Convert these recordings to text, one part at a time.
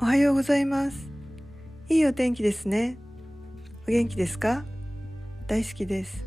おはようございます。いいお天気ですね。お元気ですか？大好きです。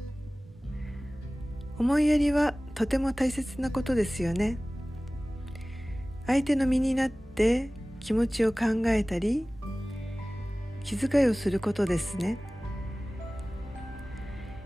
思いやりはとても大切なことですよね。相手の身になって気持ちを考えたり気遣いをすることですね。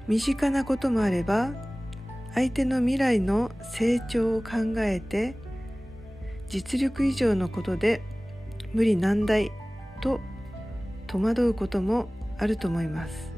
身近なこともあれば相手の未来の成長を考えて実力以上のことで無理難題と戸惑うこともあると思います。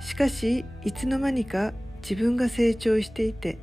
しかしいつの間にか自分が成長していて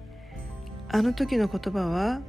あの時の言葉は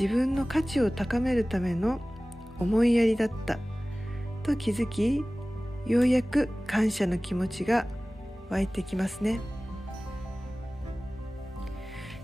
自分の価値を高めるための思いやりだったと気づきようやく感謝の気持ちが湧いてきますね。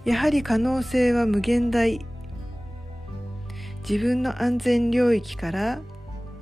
やはり可能性は無限大。自分の安全領域から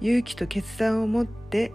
勇気と決断を持って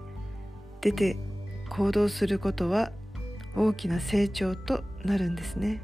出て行動することは大きな成長となるんですね。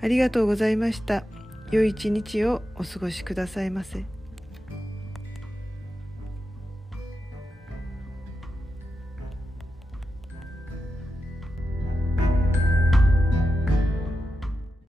ありがとうございました。良い一日をお過ごしくださいませ。